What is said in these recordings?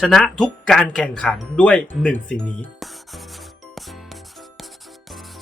ชนะทุกการแข่งขันด้วยหนึ่งสิ่งนี้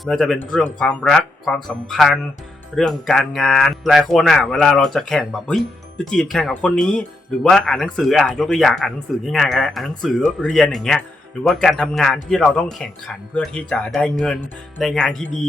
ไม่ว่าจะเป็นเรื่องความรักความสัมพันธ์ เรื่องการงาน หลายคนอะเวลาเราจะแข่งแบบเฮ้ยไปจีบแข่งกับคนนี้ หรือว่าอ่านหนังสืออะยกตัวอย่างอ่านหนังสือง่ายๆก็ได้อ่านหนังสือเรียนอย่างเงี้ยหรือว่าการทำงานที่เราต้องแข่งขันเพื่อที่จะได้เงินได้งานที่ดี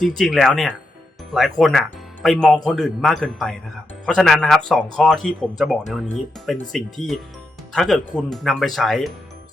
จริงๆแล้วเนี่ยหลายคนอะไปมองคนอื่นมากเกินไปนะครับ เพราะฉะนั้นนะครับสองข้อที่ผมจะบอกในวันนี้เป็นสิ่งที่ ถ้าเกิดคุณนำไปใช้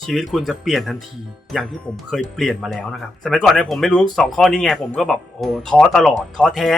ชีวิตคุณจะเปลี่ยนทันทีอย่างที่ผมเคยเปลี่ยนมาแล้วนะครับ สมัยก่อนเนี่ยผมไม่รู้สองข้อนี้ไงผมก็แบบโอ้โหท้อตลอดท้อแท้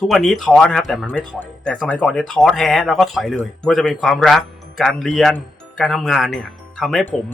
ทุกวันนี้ท้อนะครับ แต่มันไม่ถอย แต่สมัยก่อนเนี่ยท้อแท้แล้วก็ถอยเลยไม่ว่าจะเป็นความรักการเรียน การทำงานเนี่ยทำให้ผม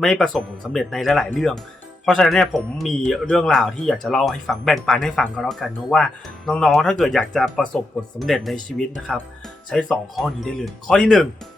ไม่ประสบผลสำเร็จในหลาย ๆ เรื่อง เพราะฉะนั้นเนี่ยผมมีเรื่องราวที่อยากจะเล่าให้ฟังแบ่งปันให้ฟังก็แล้วกันเนอะว่าน้องๆ ถ้าเกิดอยากจะประสบผลสำเร็จในชีวิตนะครับ ใช้ 2 ข้อนี้ได้เลย ข้อที่ 1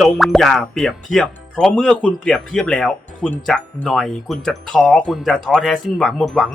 จงอย่าเปรียบเทียบ เพราะเมื่อคุณเปรียบเทียบแล้ว คุณจะหน่อย คุณจะท้อคุณจะท้อแท้สิ้นหวังหมดหวัง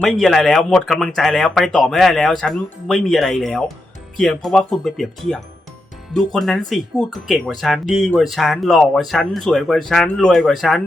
ไม่มีอะไรแล้ว หมดกำลังใจแล้วไปต่อไม่ได้แล้ว ฉันไม่มีอะไรแล้ว เพียงเพราะว่าคุณไปเปรียบเทียบ ดูคนนั้นสิพูดก็เก่งกว่าฉันดีกว่าฉันหล่อกว่าฉันสวยกว่าฉันรวยกว่าฉัน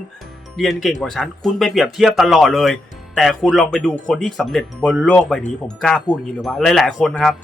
เรียนเก่งกว่าฉัน คุณไปเปรียบเทียบตลอดเลย แต่คุณลองไปดูคนที่สำเร็จบนโลกใบนี้ ผมกล้าพูดอย่างนี้เลยว่า หลาย ๆ คนนะครับ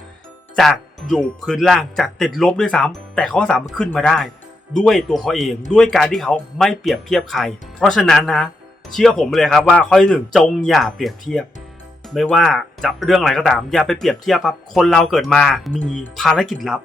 จากอยู่พื้นล่างจากติดลบด้วยซ้ำแต่เขาสามารถขึ้นมาได้ ด้วยตัวเขาเองด้วยการที่เขาไม่เปรียบเทียบใคร เพราะฉะนั้นนะ เชื่อผมเลยครับว่าข้อที่หนึ่งจงอย่าเปรียบเทียบ ไม่ว่าจะเรื่องอะไรก็ตาม อย่าไปเปรียบเทียบครับคนเราเกิดมามีภารกิจลับ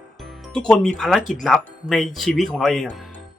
ทุกคนมีภารกิจลับในชีวิตของเราเอง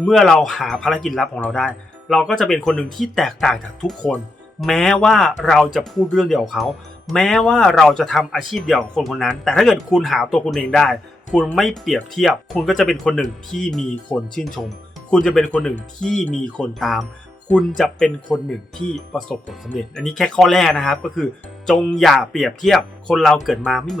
เมื่อเราหาภารกิจลับของเราได้ เราก็จะเป็นคนหนึ่งที่แตกต่างจากทุกคน แม้ว่าเราจะพูดเรื่องเดียวกับเขา แม้ว่าเราจะทำอาชีพเดียวกับคนคนนั้น แต่ถ้าเกิดคุณหาตัวคุณเองได้ คุณไม่เปรียบเทียบ คุณก็จะเป็นคนหนึ่งที่มีคนชื่นชม คุณจะเป็นคนหนึ่งที่มีคนตาม คุณจะเป็นคนหนึ่งที่ประสบผลสำเร็จ อันนี้แค่ข้อแรกนะครับ ก็คือจงอย่าเปรียบเทียบ คนเราเกิดมาไม่เห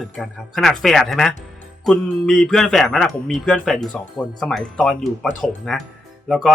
มือนกันครับ ขนาดแฝดใช่ไหมคุณมีเพื่อนแฝดไหมล่ะผมมีเพื่อนแฝดอยู่สองคน สมัยตอนอยู่ประถมนะ แล้วก็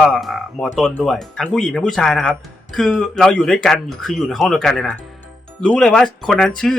มอต้นด้วย ทั้งผู้หญิงและผู้ชายนะครับ คือเราอยู่ด้วยกันคืออยู่ในห้องเดียวกันเลยนะ รู้เลยว่าคนนั้นชื่อ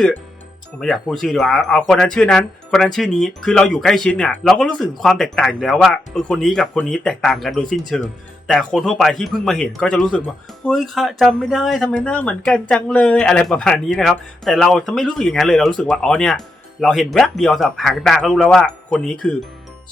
ผมไม่อยากพูดชื่อดีกว่าเอาคนนั้นชื่อนั้น คนนั้นชื่อนี้คือเราอยู่ใกล้ชิดเนี่ยเราก็รู้สึกความแตกต่างอยู่แล้วว่าเออคนนี้กับคนนี้แตกต่างกันโดยสิ้นเชิง แต่คนทั่วไปที่เพิ่งมาเห็นก็จะรู้สึกว่าเฮ้ยค่ะจำไม่ได้ทำไมหน้าเหมือนกันจังเลยอะไรประมาณนี้นะครับ แต่เราไม่รู้สึกอย่างนั้นเลยเรารู้สึกว่าอ๋อเนี่ยเราเห็นแวบเดียวสับหางตาก็รู้แล้วว่าคนนี้คือ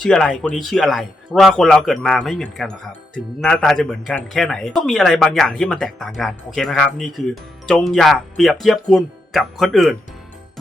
ชื่ออะไรคนนี้ชื่ออะไร เพราะว่าคนเราเกิดมาไม่เหมือนกันหรอกครับ ถึงหน้าตาจะเหมือนกันแค่ไหน ต้องมีอะไรบางอย่างที่มันแตกต่างกัน โอเคไหมครับ นี่คือจงอย่าเปรียบเทียบคุณกับคนอื่น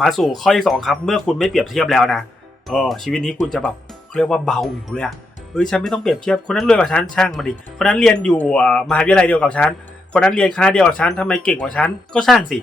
มาสู่ข้อที่สองครับ เมื่อคุณไม่เปรียบเทียบแล้วนะเออชีวิตนี้คุณจะแบบเขาเรียกว่าเบาอยู่เลยอะเฮ้ยฉันไม่ต้องเปรียบเทียบคนนั้นรวยกว่าฉันช่างมาดิคนนั้นเรียนอยู่มหาวิทยาลัยเดียวกับฉันคนนั้นเรียนคณะเดียวกับฉันทำไมเก่งกว่าฉันก็ช่างสิ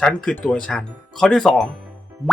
ฉันคือตัวฉัน ข้อที่สอง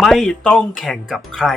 ไม่ต้องแข่งกับใคร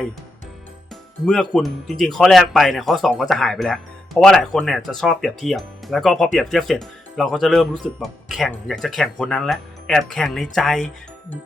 เมื่อคุณจริงๆ ข้อแรกไปเนี่ยข้อ 2 ก็จะหายไปแล้ว เพราะว่าหลายคนเนี่ยจะชอบเปรียบเทียบ แล้วก็พอเปรียบเทียบเสร็จ เราก็จะเริ่มรู้สึกแบบแข่ง อยากจะแข่งคนนั้นและแอบแข่งในใจ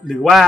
หรือว่า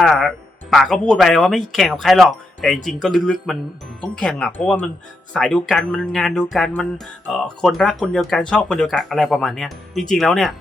ปากก็พูดไปว่าไม่แข่งกับใครหรอก แต่จริงๆก็ลึกๆมันต้องแข่งอะ เพราะว่ามันสายเดียวกันมันงานเดียวกันมันคนรักคนเดียวกันชอบคนเดียวกันอะไรประมาณเนี้ยจริง ๆแล้วเนี่ย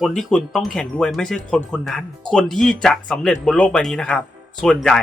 คนที่คุณต้องแข่งด้วยไม่ใช่คนคนนั้น คนที่จะสำเร็จบนโลกใบนี้นะครับ ส่วนใหญ่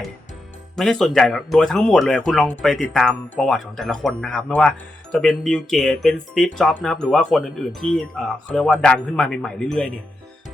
ไม่ใช่ส่วนใหญ่หรอกโดยทั้งหมดเลยคุณลองไปติดตามประวัติของแต่ละคนนะครับ ไม่ว่าจะเป็นบิลเกตเป็นสตีฟจ็อบส์นะครับ หรือว่าคนอื่นๆที่เขาเรียกว่าดังขึ้นมาใหม่ๆเรื่อยๆเนี่ย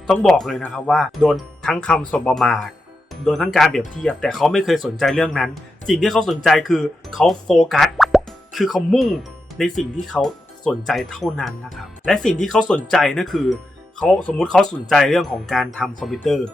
ต้องบอกเลยนะครับว่าโดนทั้งคำสบประมาท โดนทั้งการเปรียบเทียบแต่เขาไม่เคยสนใจเรื่องนั้น สิ่งที่เขาสนใจคือเขาโฟกัสคือเขามุ่งในสิ่งที่เขาสนใจเท่านั้นนะครับ และสิ่งที่เขาสนใจนั่นคือเขาสมมุติเขาสนใจเรื่องของการทำคอมพิวเตอร์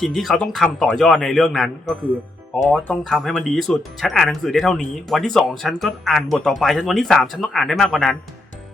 สิ่งที่เขาต้องทำต่อยอดในเรื่องนั้นก็คืออ๋อต้องทำให้มันดีที่สุดฉันอ่านหนังสือได้เท่านี้ วันที่ 2 ฉันก็อ่านบทต่อไปฉันวันที่ 3 ฉันต้องอ่านได้มากกว่านั้น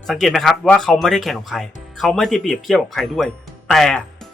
สังเกตไหมครับว่าเขาไม่ได้แข่งกับใคร เขาไม่ได้เปรียบเทียบกับใครด้วย แต่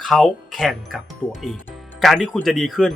เขาแข่งกับตัวเอง การที่คุณจะดีขึ้น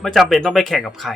ไม่จำเป็นต้องไปแข่งกับใคร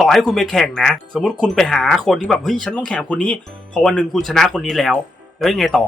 ต่อให้คุณไปแข่งนะ สมมติคุณไปหาคนที่แบบเฮ้ยฉันต้องแข่งคนนี้ พอวันหนึ่งคุณชนะคนนี้แล้ว แล้วยังไงต่อ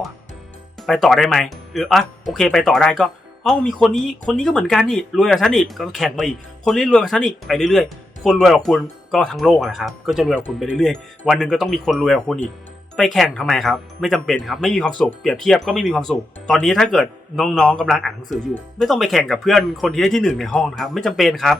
ไปต่อได้ไหมเอออะโอเค ไปต่อได้ก็เอ้ามีคนนี้คนนี้ก็เหมือนกันนี่รวยกว่าฉันอีกก็แข่งมาอีก คนนี้รวยกว่าฉันอีกไปเรื่อยๆคนรวยกว่าคุณก็ทั้งโลกแหละครับ ก็จะรวยกว่าคุณไปเรื่อยๆ วันหนึ่งก็ต้องมีคนรวยกว่าคุณอีก ไปแข่งทำไมครับ ไม่จำเป็นครับไม่มีความสุขเปรียบเทียบก็ไม่มีความสุข ตอนนี้ถ้าเกิดน้องๆกำลังอ่านหนังสืออยู่ ไม่ต้องไปแข่งกับเพื่อนคนที่ได้ที่หนึ่งในห้องครับ ไม่จำเป็นครับ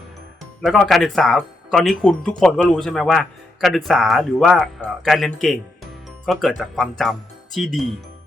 แล้วก็การศึกษาตอนนี้คุณทุกคนก็รู้ใช่ไหมว่า การศึกษาหรือว่าการเรียนเก่ง ก็เกิดจากความจำที่ดี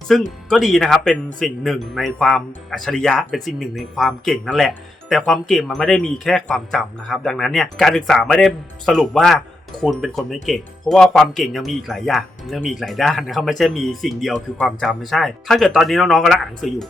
ซึ่งก็ดีนะครับเป็นสิ่งหนึ่งในความอัจฉริยะเป็นสิ่งหนึ่งในความเก่งนั่นแหละ แต่ความเก่งมันไม่ได้มีแค่ความจำนะครับ ดังนั้นเนี่ยการศึกษาไม่ได้สรุปว่า คุณเป็นคนไม่เก่ง เพราะว่าความเก่งยังมีอีกหลายอย่างยังมีอีกหลายด้านนะครับไม่ใช่มีสิ่งเดียวคือความจำไม่ใช่ ถ้าเกิดตอนนี้น้องๆกำลังอ่านหนังสืออยู่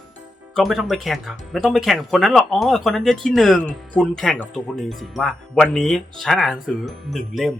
ก็ไม่ต้องไปแข่งครับ ไม่ต้องไปแข่งกับคนนั้นหรอกอ๋อคนนั้นได้ที่หนึ่งคุณแข่งกับตัวคุณเองสิว่า วันนี้ฉันอ่านหนังสือหนึ่งเล่ม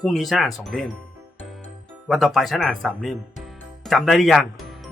พรุ่งนี้ฉันอ่านสองเล่มวันต่อไปฉันอ่านสามเล่มจำได้หรือยัง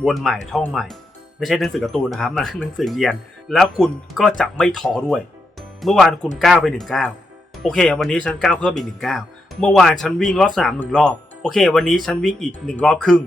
วนใหม่ท่องใหม่ ไม่ใช่หนังสือการ์ตูนนะครับมันหนังสือเรียน แล้วคุณก็จะไม่ท้อด้วย เมื่อวานคุณก้าวไปหนึ่งก้าวโอเค วันนี้ฉันก้าวเพิ่มอีกหนึ่งก้าว เมื่อวานฉันวิ่งรอบสนามหนึ่งรอบ โอเค วันนี้ฉันวิ่งอีกหนึ่งรอบครึ่ง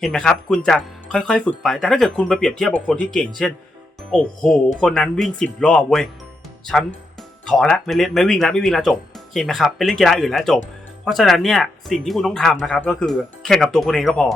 เห็นไหมครับ คุณจะค่อยๆ ฝึกไป แต่ถ้าเกิดคุณไปเปรียบเทียบกับคนที่เก่งเช่น โอ้โห คนนั้นวิ่งสิบรอบเว้ย ฉันถอละไม่เล่นไม่วิ่งแล้วไม่วิ่งแล้วจบเห็นไหมครับไปเล่นกีฬาอื่นแล้วจบ เพราะฉะนั้นเนี่ยสิ่งที่คุณต้องทำนะครับก็คือแข่งกับตัวคุณเองก็พอ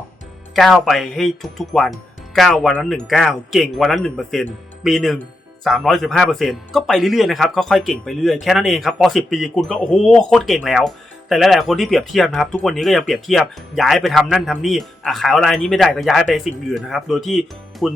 ก้าวไปให้ทุกๆวัน ก้าววันละหนึ่งก้าวเก่งวันละหนึ่งเปอร์เซ็นต์ปีหนึ่งสามร้อยสิบห้าเปอร์เซ็นต์ก็ไปเรื่อยๆนะครับค่อยๆเก่งไปเรื่อยแค่นั้นเองครับพอสิบปีคุณก็โอ้โหโคตรเก่งแล้ว แต่หลายๆคนที่เปรียบเทียบนะครับทุกวันนี้ก็ยังเปรียบเทียบย้ายไปทำนั่นทำนี่อะขายออนไลน์นี้ไม่ได้ก็ย้ายไปสิ่งอื่นนะครับโดยที่คุณ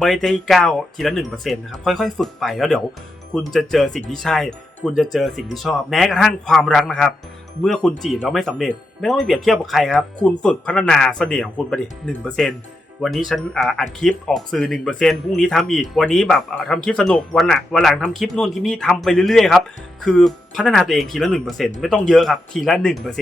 ไม่ได้ก้าวทีละหนึ่งเปอร์เซ็นต์นะครับค่อยๆ ฝึกไปแล้วเดี๋ยว คุณจะเจอสิ่งที่ใช่ คุณจะเจอสิ่งที่ชอบ แม้กระทั่งความรักนะครับ เมื่อคุณจีบแล้วไม่สำเร็จ ไม่ต้องไปเปรียบเทียบกับใครครับ คุณฝึกพัฒนาเสน่ห์ของคุณไปดิหนึ่งเปอร์เซ็นต์ วันนี้ฉันอ,อัดคลิปออกสื่อ1%พรุ่งนี้ทำอีก วันนี้แบบอ่าทำคลิปสนุก วันหลังวันหลังทำคลิปนู่นคลิปนี้ทำไปเรื่อยๆครับ คือพัฒนาตัวเองทีละ 1%ไม่ต้องเยอะครับ ทีละ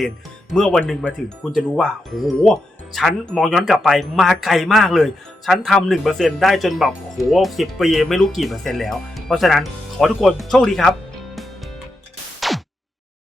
1%เมื่อวันหนึ่งมาถึงคุณจะรู้ว่า โอ้โห ฉันมองย้อนกลับไปมาไกลมากเลย ฉันทำหนึ่งเปอร์เซนต์ได้จนแบบ โอ้โหสิบปีไม่รู้กี่เปอร์เซ็นต์แล้ว เพราะฉะนั้นขอทุกคนโชคดีครับ